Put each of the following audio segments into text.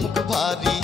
মুখ ভারী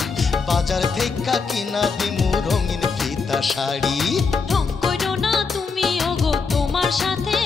বাজার থেকে কিনা দিমু রঙিন ফিতা শাড়ি। ঢং করো না তুমি, ওগো তোমার সাথে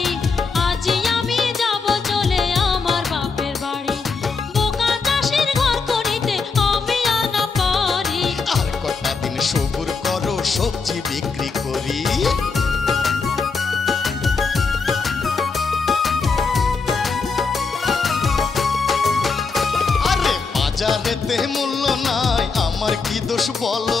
এতে মূল্য নাই। আমার কি দোষ বলো?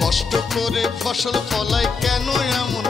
কষ্ট করে ফসল ফলায় কেন এমন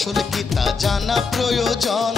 ফসল কি তা জানা প্রয়োজন?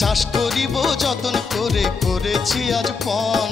চাষ করিব যতন করে করেছি আজ পণ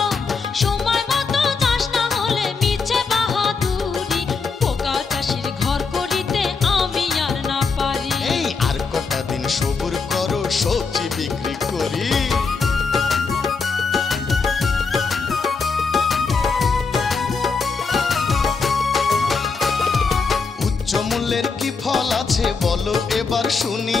চলো এবার শুনি।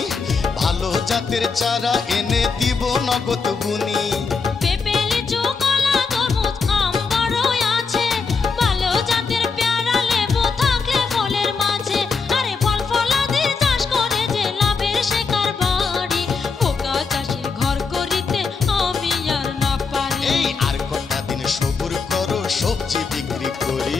ভালো জাতের চারা এনে দিব নগদ বুনি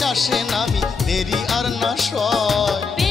চাষে নামি দেরি আর না সয়।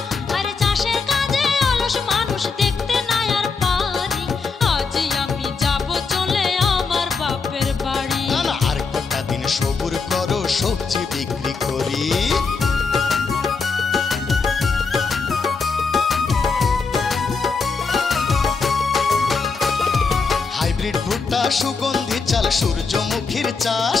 আজকাল সূর্যমুখীর চাষ।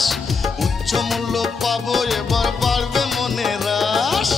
উচ্চ মূল্য পাবো এবার বাড়বে মনে রাশ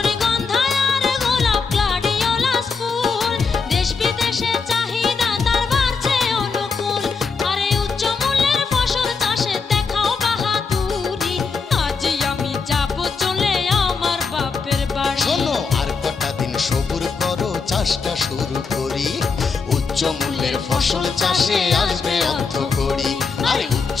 উচ্চমূল্যের ফসল চাষে আসবে অর্থ করি আরে উচ্চ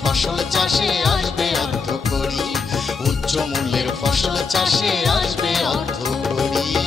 ফসল চাষে আসবে অর্থ করি উচ্চ ফসল চাষে আসবে অর্থ করি